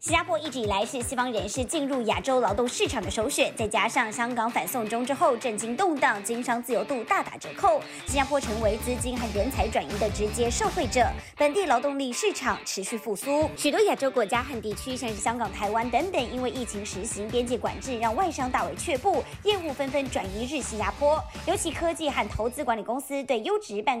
新加坡一直以来是西方人士进入亚洲劳动市场的首选，再加上香港反送中之后政经动荡，经商自由度大打折扣，新加坡成为资金和人才转移的直接受惠者。本地劳动力市场持续复苏，许多亚洲国家和地区，像是香港、台湾等等，因为疫情实行边界管制，让外商大为却步，业务纷纷转移至新加坡。尤其科技和投资管理公司对优质办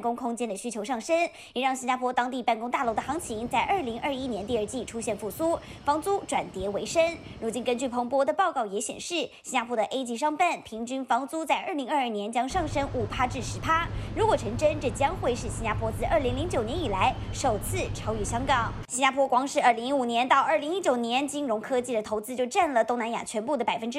公空间的需求上升，也让新加坡当地办公大楼的行情在二零二一年第二季出现复苏。房租转跌为升。如今，根据彭博的报告也显示，新加坡的 A 级商办平均房租在二零二二年将上升五趴至十趴。如果成真，这将会是新加坡自二零零九年以来首次超越香港。新加坡光是二零一五年到二零一九年，金融科技的投资就占了东南亚全部的百分之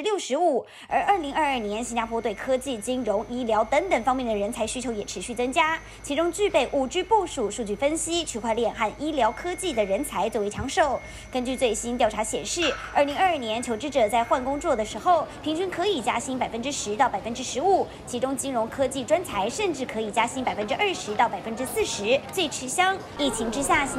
六十五。而二零二二年，新加坡对科技、金融、医疗等等方面的人才需求也持续增加，其中具备五 G 部署、数据分析、区块链和医疗科技的人才最为抢手。根据最新经调查。显示，二零二二年求职者在换工作的时候，平均可以加薪百分之十到百分之十五，其中金融科技专才甚至可以加薪百分之二十到百分之四十。最吃香，疫情之下，新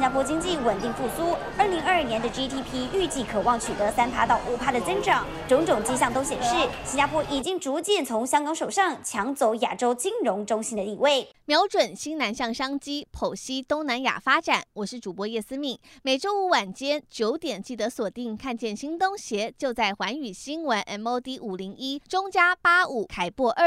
加坡经济稳定复苏，二零二二年的 GDP 预计可望取得三趴到五趴的增长。种种迹象都显示，新加坡已经逐渐从香港手上抢走亚洲金融中心的地位。瞄准新南向商机，剖析东南亚发展。我是主播叶思敏，每周五晚间九点记记得锁定。看见新东邪就在环宇新闻 MOD 五零一中加八五凯播二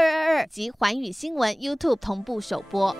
二二及环宇新闻 YouTube 同步首播。